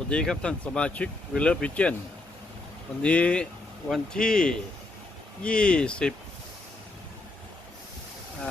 วัสดีครับท่านสมาชิกวิลเลอร์พิเจนวันนี้วันที่ 20อ่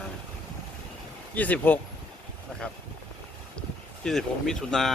า26 นะครับ 26 มิถุนา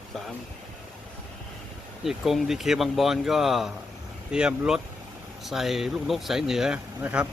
2563นี่กรงดีเคบางบอนก็เตรียมรถใส่ลูกนกสายเหนือนะครับ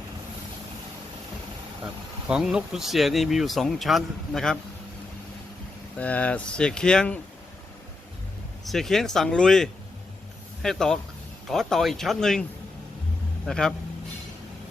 ของนกพุเสียนี่มีอยู่สองชั้นนะครับ แต่เสียเคียง เสียเคียงสั่งลุย ให้ต่อขอต่ออีกชั้นหนึ่งนะครับ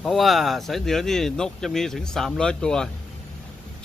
เพราะว่าสายเหนือนี่นกจะมีถึง 300 ตัว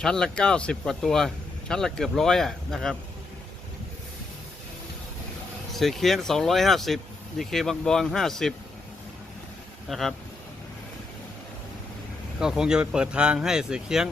ชั้นละ 90 กว่าตัว ชั้นละเกือบร้อยอะนะครับ เสียเคียง 250ดีเคบางบอน50 นะครับ ก็คงจะไปเปิดทางให้เสียเคียง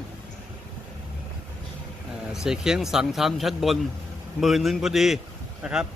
เอ่อเสียเคียงสั่งทำชั้นบนหมื่นหนึ่งพอดี นะครับ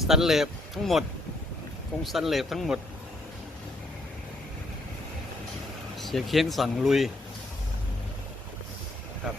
สแตนเลสทั้งหมดคงสแตนเลสทั้งหมด เสียเคียงสั่งลุยครับ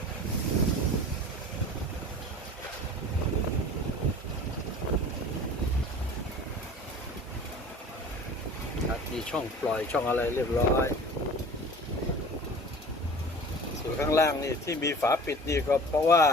ครับมีช่องปล่อยช่องอะไรเรียบร้อย ส่วนข้างล่างนี่ที่มีฝาปิดนี่ก็เพราะว่า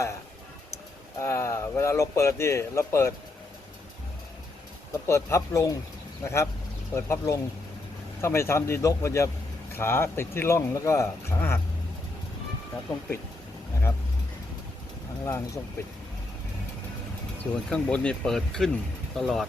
อ่าเวลาเราเปิดนี่เราเปิด เราเปิดพับลงนะครับ เปิดพับลง ถ้าไม่ทำดีนกมันจะขาติดที่ร่องแล้วก็ขาหักนะครับต้องปิดนะครับข้างล่างต้องปิด ส่วนข้างบนนี่เปิดขึ้นตลอด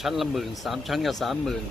ชั้นละหมื่นสามชั้นกับสามหมื่น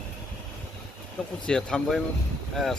นกขุนเสียทำไว้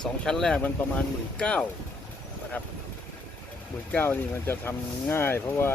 สองชั้นแรกมันประมาณหมื่นเก้า นะครับหมื่นเก้านี่มันจะทำง่าย เพราะว่า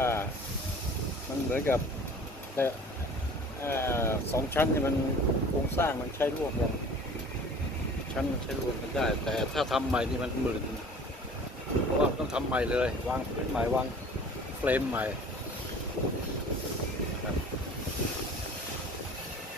มันเหมือนกับแต่สองชั้นนี่มันโครงสร้างมันใช้ร่วมกันชั้นมันใช้รวมกันได้ แต่ถ้าทำใหม่นี่มันหมื่นเพราะว่าต้องทำใหม่เลย วางพื้นใหม่วางเฟรมใหม่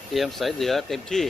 เตรียมสายเหนือเต็มที่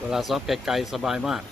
เวลาซ้อมไกลๆสบายมาก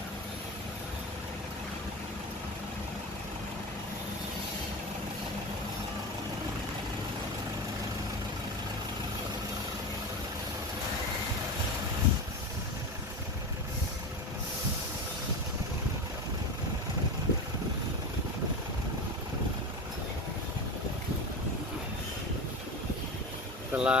เวลา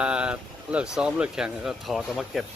เลิกซ้อมเลิกแข่งก็ถอดออกมาเก็บ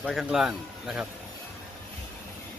ไว้ข้างล่างนะครับ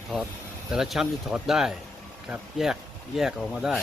ถอดแต่ละชั้นที่ถอดได้ครับ แยกแยกออกมาได้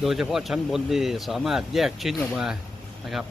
โดยเฉพาะชั้นบนนี่สามารถแยกชิ้นออกมานะครับ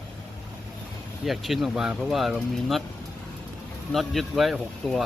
แยกชิ้นออกมา เพราะว่าเรามีน็อตน็อตยึดไว้หกตัว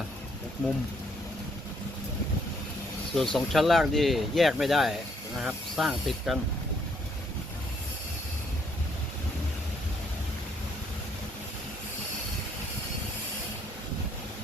หกมุม ส่วนสองชั้นล่างนี่แยกไม่ได้นะครับ สร้างติดกัน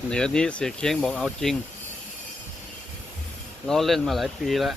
เหนือนี้เสียเคียงบอกเอาจริง เราเล่นมาหลายปีแล้ว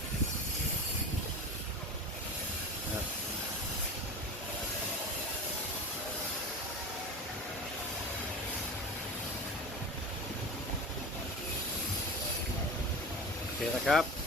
โอเคนะครับ